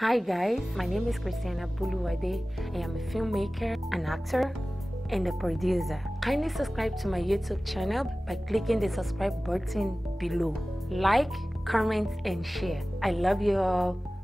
Hi guys, my name is Christiana Buluwade. I am a filmmaker, an actor, and a producer. Kindly subscribe to my YouTube channel by clicking the subscribe button below. Like, comment, and share. I love you all.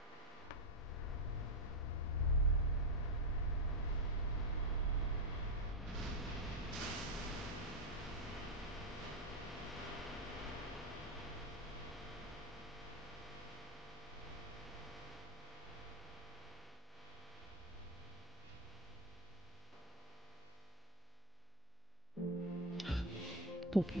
Tòkè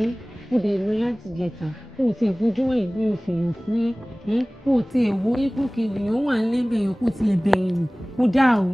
ẹ kò dé lọ láti jẹta tí ì fojú wẹ̀yìn bí òfin fún ẹ. Kò tí ì wo ipò kejì yóò wà lẹ́bẹ̀ẹ́ kò tí ì bẹ̀yìn kò dá o.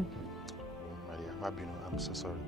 Maria má bínú I'm so sorry.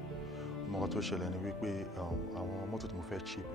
Mo kàn tó ṣẹlẹ̀ ni wípé um, àwọn mọ́tò tí mo fẹ́ chip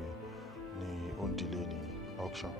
ni ó ń delay ní auction.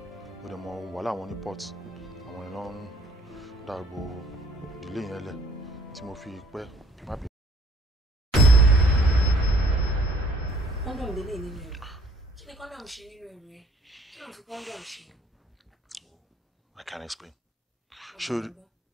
Ó dẹ̀ mọ wàhálà àwọn ní port. Àwọn dá gbogbo delay yẹn lẹ̀ tí mo fi pẹ́ má bínú. Kọ́ńdọ̀m lélẹ̀ nínú ẹ̀rọ. Kí ni kọ́ńdọ̀m ṣe nínú ẹ̀rọ yẹn? Kí ló ń fi kọ́ńdọ̀m ṣe? I can explain ṣó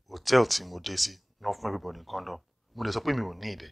hotel tí mo dé sí náà fún everybody condom mo lè sọ pé mi ò ní ìdẹ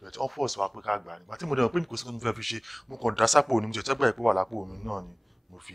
but wọ́n force wa pé ká gbà nígbà tí mo dẹ̀ mọ̀ pé mi kò sí kó mo fẹ́ fi ṣe mo kàn dá sápò ni mo tẹ̀ tẹ́gbà ìpò wà lápò mi náà ni mo fi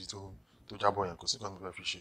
rí tó jábọ̀ yẹn kò sí kó mo fẹ́ fi ṣe.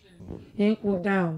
ẹ kò dá o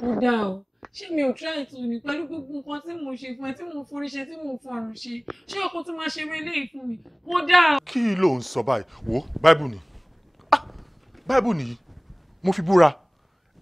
kò dá o ṣé mi ò try to ní pẹ̀lú gbogbo nǹkan tí mo ṣe fún ẹ tí mo forí ṣe tí mo fọrùn ṣe? Ṣé ọkọ tó máa ṣe eré eléyìí fún mi? Kò dá o. kí ló ń sọ báyìí? Wo bible ni. Ah bible nìyí mo fi búra.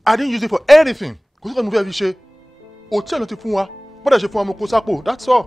I didn't use it for anything. Kò sí kó mo fẹ́ fi ṣe. Hotel ló ti fún wa. Bọ́dà ṣe fún wa mo kó sápò. That's all.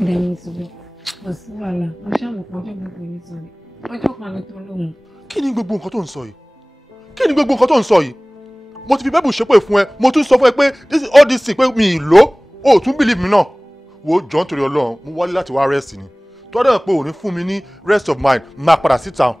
bẹ́ẹ̀ni sọ̀rọ̀ kò sí wàhálà. Mo ṣàmùkọ́ ọjọ́ gbogbo ní sọ̀rọ̀ ọjọ́ kan ní tó lóhùn. kí ni gbogbo nǹkan tó ń sọ yìí? Kí ni gbogbo nǹkan tó ń sọ yìí mo ti fi bẹ́ẹ̀bù ṣépè fún ẹ mo tún sọ fún ẹ pé this is all this thing pé mi ì lò ó. Tún believe mi náà. Wo jọ nítorí ọlọ́run mo wálé láti wá rest ni. Tọ́dọ̀ pé òní fún mi ní rest of mind máa padà sí town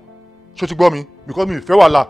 ṣó ti gbọ́ mi? Because mi ì fẹ́ wàhálà.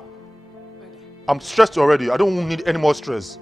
I'm stressed already. I don't need any more stress.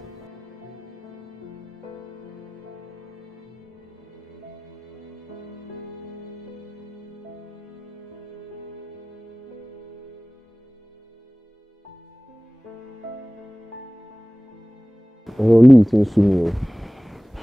Ọ̀rọ̀ olú ti ń sú mi o.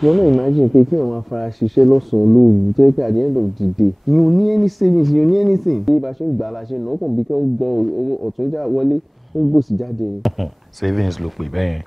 Wọn náà imagine pé kí wọn máa fara ṣiṣẹ́ lọ́sàn-án lóru tó yẹ pé at the end of the day you ò ní any savings ò ní anything. bí bá ṣe ń gbà á la ṣe ná ọkàn bí kí wọ́n gbọ́ owó ọ̀tún já wọlé ó ń gbòsì jáde ni. savings ló pè bẹ́ẹ̀ yẹn.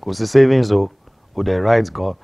Kò sí savings o o dẹ̀ right gan.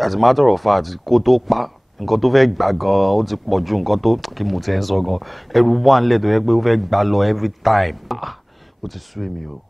As a matter of fact kó tó pa nǹkan tó fẹ́ gbà gan ó ti pọ̀ ju nǹkan tó kí mo ti ń sọ gan. Ẹrù wà nílẹ̀ tó yẹ pé ó fẹ́ gbà lọ every time. Ah, ó ti sú èmi o.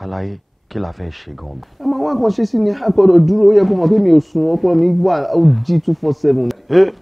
Aláyé kí la fẹ́ ṣe gan. a máa wá kan ṣe sí ni a gbọ́dọ̀ dúró ó yẹ kó mọ̀ pé mi ò sùn ọpọlọ mi wà ó jí two four seven. ẹ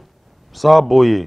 sáàbòye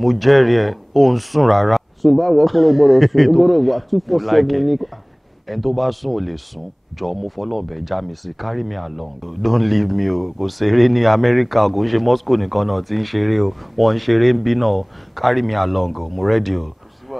mo jẹ́rìí ẹ ó ń sùn rárá. Sùn báwo ọpọlọ gbọ́dọ̀ sùn ó gbọ́dọ̀ wà two four seven ní. ẹni tó bá sùn ò lè sùn jọ mo fọlọ́ọ̀bẹ já mi sí carry me along. Don't leave me o kò ṣeré ní amẹ́ríkà kò ń ṣe moscow nìkan náà tí ń ṣeré o wọ́n ń ṣeré ń bí náà o. Carry me along o mo ready o.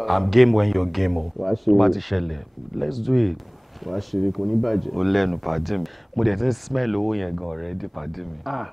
I'm game when you're game o. Tó bá ti ṣẹlẹ̀ let's do it wàá ṣeré kò ní bàjẹ́. o lẹ́nu pàdé mi. Mo dẹ̀ ti ń smell owó yẹn gan already pàdé mi. Ah.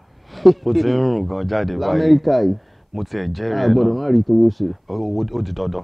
Ó ti ń rùn gan jáde báyìí. Lamẹ́ríkà yìí. Mo ti ẹ̀ jẹ́rìí a ẹ̀ gbọ́dọ̀ náà. má rí tówó ṣe. owó ó di dandan.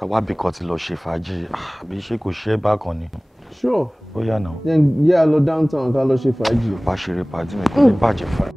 Àwa bí kan ti lọ ṣe fàájì. Ah, àbí ṣé kò ṣe é bákan ni. Sure. Ó yà náà. Then yẹ́ a lọ downtown ká lọ ṣe fàájì. bá ṣeré pàdé mi kò ní bàjẹ́ fún.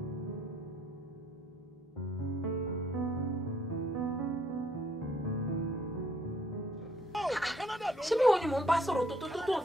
Ṣé bí wọn ni mò ń bá sọ̀rọ̀ tó tó tó tó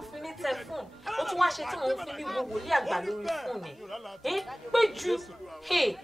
fóònù? Ó tún wá ṣe tí ń fi ní wo wòlíì àgbà lórí fóònù ẹ̀. Pé ju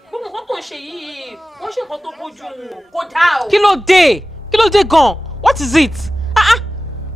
gbogbo nǹkan tó ń ṣe yìí wọ́n ṣe nǹkan tó bójú mu kò dáa o. kí ló dé kí ló dé gan what is it ah ah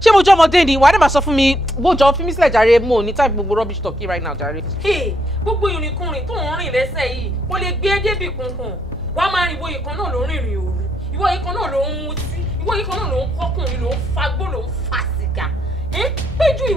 ṣé mo jẹ́ ọmọdé ni wàá dẹ̀ máa sọ fún mi bójọ́ fún mi sílẹ̀ jàre mo ní táì gbogbo rubbish talk yìí right now jàre. Hey, gbogbo ìrìnkùnrin tó ń rìn lẹ́sẹ̀ yìí kò lè gbé débì kankan wàá máa rìn ìwọ yìí kan náà ló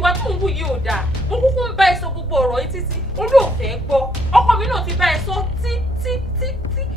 ìwà tó ń wù yìí ò dáa mo kúkú ń bá ẹ sọ gbogbo ọ̀rọ̀ yìí títí. Olóòfẹ́ gbọ́. Ọkọ mi náà ti bá ẹ sọ tí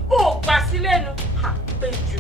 ó gbà sí lẹ́nu. Péjú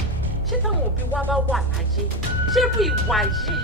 ṣé táwọn òbí wa bá wà láyé? Ṣé irú ìwà yìí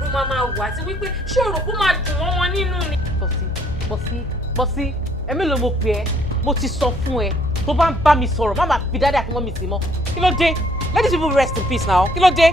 ló máa máa wà àti wípé ṣé o rò máa dùn wọ́n wọn nínú ni. bọ́sí bọ́sí bọ́sí ẹ̀mí ló mo pè ẹ́. Mo ti sọ fún ẹ. Tó bá ń bá mi sọ̀rọ̀ má máa fi dáadáa àti mọ́ mi sí mọ́. Kí ló dé? Let these people rest in peace now. Kí ló dé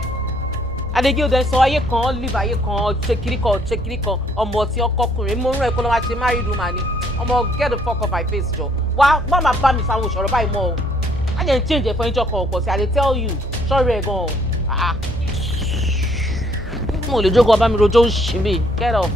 adegi ọdẹ sọ ayé kan live ayé kan ṣe kiri kan ṣe kiri kan. Ọmọ tí ọkọkùnrin mo ń rán ẹ kó lọ́ máa ṣe married woman ni. Ọmọ get the fuck off my face jọ wá má máa bá mi sáwọn òṣòro báyìí mọ́ o. Á jẹ́ ń change ẹ̀fọ́ ẹjọ́ kan ọ̀pọ̀ sí i dey tell you. Sọ́ọ̀rì ẹ̀ gan-an. Ah mo lè jókòó ọba mi rojọ́ òṣì mi get off.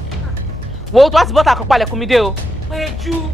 Wo tó bá ti bọ́tà kan palẹ̀ kún mi dé o. péjú.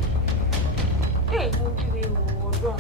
Ẹ mo ríre o ọlọ́run.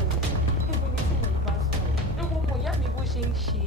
Ewu ni tí mo bá sọ̀rọ̀. Ewu ọmọ ìyá mi bó ṣe ń ṣe.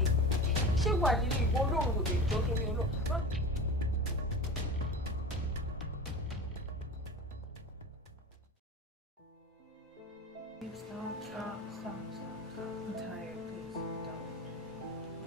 Ṣé wà nílé ìwọ ọlọ́run ò lè jọ torí ọlọ́run.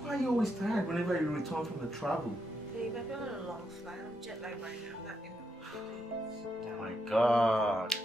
Why are you always tired whenever you return from the travel? Babe, I've been on a long flight. I'm jet lagged right now. I'm not in the Oh my god.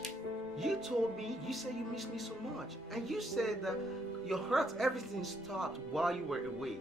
You told me, you said you missed me so much. And you said that your hurt, everything stopped while you were away.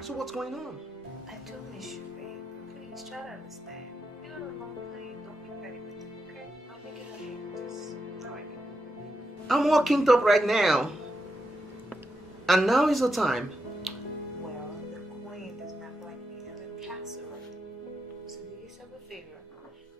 So what's going on? I do miss you, babe. Please try to understand. Been on a long plane. Don't be petty with me, okay? I'll make it okay. Just alright. I'm all kinked up right now. And now is the time. Well, the queen does not like me as a casserole. So do yourself a favor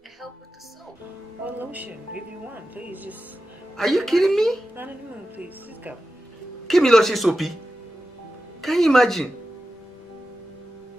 and help with the soap. Or lotion, if you want. Please, just Are you kidding me? not in the mood, please. Just go. Kimi lo ṣe sopi. Can you imagine?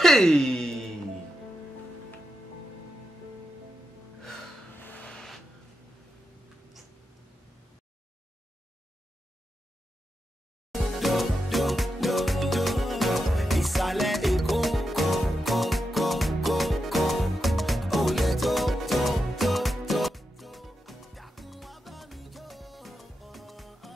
Hey!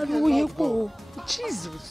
Ariwo yẹn pọ̀ o jesus.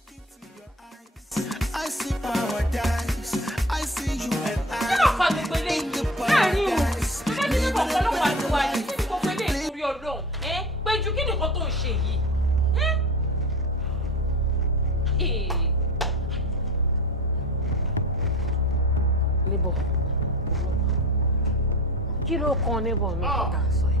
Ló kan níbọ̀ ní kọ́tà sọ ẹ̀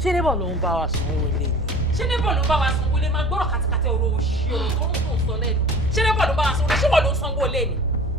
ṣé níbọ̀ ló ń bá wa sanwó ilé ni. ṣé níbọ̀ ló bá wa sanwó lé máa gbọ́rọ̀ kàtìkàtì ọ̀rọ̀ òṣì ọ̀rọ̀ tó ń ń sọ lẹ́nu ṣé níbọ̀ ló bá wa sanwó lé ṣé wọ́n ló ń sanwó lé ni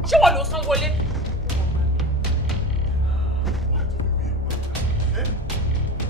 ṣé wọ́n ló ń sanwó lé.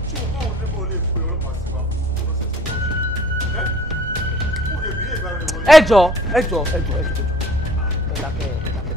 ṣé o báwọn níbo lè pe ọlọ́pàá sí wa fún ọlọ́sẹ̀ tó wọ́n ṣe? kó lè bí èèbá rẹ̀ wọlé. ẹ jọ ẹ jọ ẹ jọ ẹ jọ ẹ dákẹ́ ẹ dákẹ́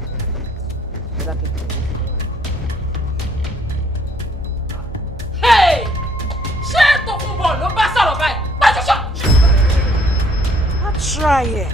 ẹ dákẹ́. Try ẹ̀.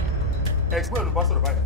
ẹ̀gbọ́n ẹ̀ ló bá sọ̀rọ̀ báyìí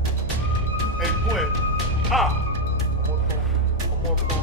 ẹ̀gbọ́n ẹ̀ à ọmọ tán ọmọ tán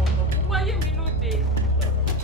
ọmọ tán. wáyé mi lóde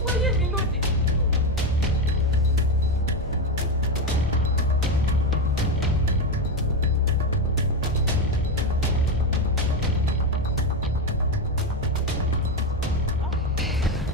wáyé mi lóde.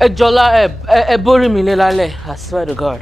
ẹ jọlá ẹ ẹ- ẹ borí mi lé lálẹ́ i swear to god.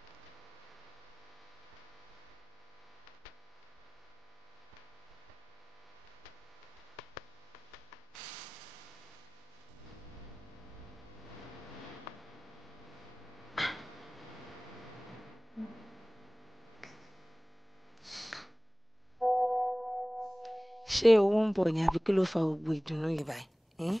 Ṣé owó ń bọ̀ ni àbí kí ló fa gbogbo ìdùnnú yìí báyìí?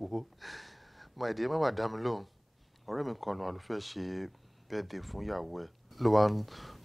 wo my dear má má dá mi lóhùn ọ̀rẹ́ mi kan náà ló fẹ́ ṣe birthday fún ìyàwó ẹ̀ ló wá ń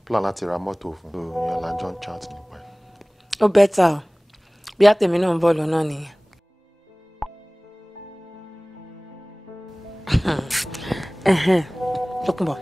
plan láti ra mọ́tò fún un ìyẹn la jọ ń chat nípa ẹ̀. ó bẹ́tà o bí àtẹ̀mí náà ń bọ̀ lọ́nà nìyẹn. Tókunbọ̀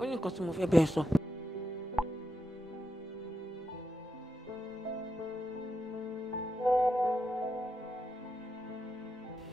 ó ní nǹkan tí mo fẹ́ bẹ́ẹ̀ sọ.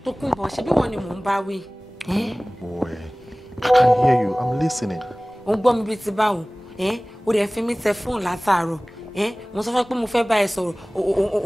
Tókunbọ̀ ṣebí wọn ni mò ń bá wí. Boy, I can hear you. I'm listening. ó ń gbọ́ mi bíi ti báwo ó dẹ̀ fi mí tẹ fóònù látàárọ̀. Mo sọ fún ẹ pé mo fẹ́ bá ẹ sọ̀rọ̀.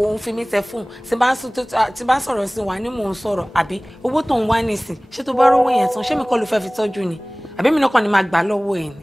Òun fi mí tẹ fóònù. Tí bá sọ̀rọ̀ sí wa ni mò ń sọ̀rọ̀. Àbí? Owó tó ń wá nísìn ṣé tó bá rówó yẹn tán? Ṣé mi kọ́ ló fẹ́ fi tọ́jú ni? Àbí mi náà kàn ní máa gbà lọ́wọ́ ẹ̀ ni.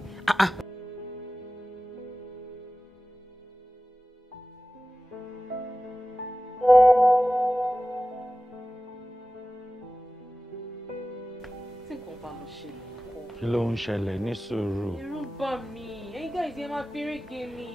Ṣẹlẹ̀ ní sùúrù. irú bá mi ẹ̀yin guys yẹn máa fi rége mi.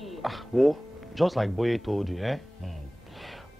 wo just like Boye told you eh? mm.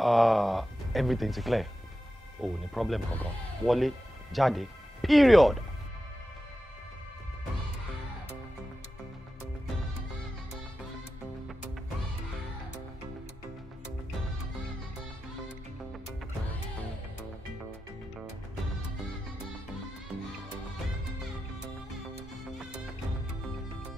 uh, everything ti clear o ò ní problem kankan wọlé jáde period